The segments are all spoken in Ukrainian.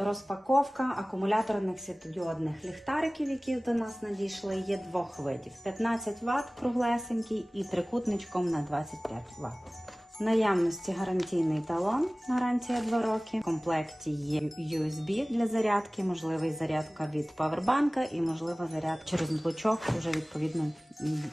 Розпаковка акумуляторних світодіодних ліхтариків, які до нас надійшли, є двох видів: 15 Вт круглесенький і трикутничком на 25 Вт. В наявності гарантійний талон, гарантія 2 роки. В комплекті є USB для зарядки, можливий зарядка від павербанка і можлива зарядка через блочок, уже відповідно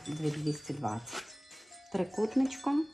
220. Трикутничком.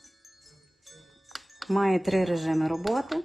Має три режими роботи.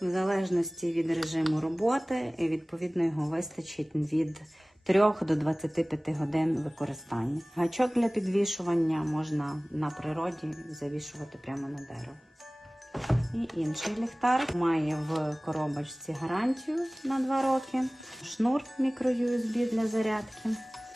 В залежності від режиму роботи, і відповідно його вистачить від 3 до 25 годин використання. Гачок для підвішування можна на природі завішувати прямо на дерево. І інший ліхтарик має в коробочці гарантію на 2 роки, шнур мікро-USB для зарядки,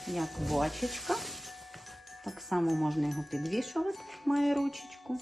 як бочечка. Так само можна його підвішувати, має ручечку.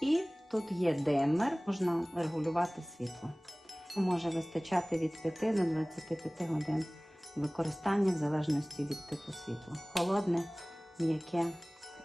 І тут є диммер, можна регулювати світло. Може вистачати від 5 до 25 годин використання в залежності від типу світла. Холодне, м'яке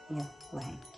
і легеньке.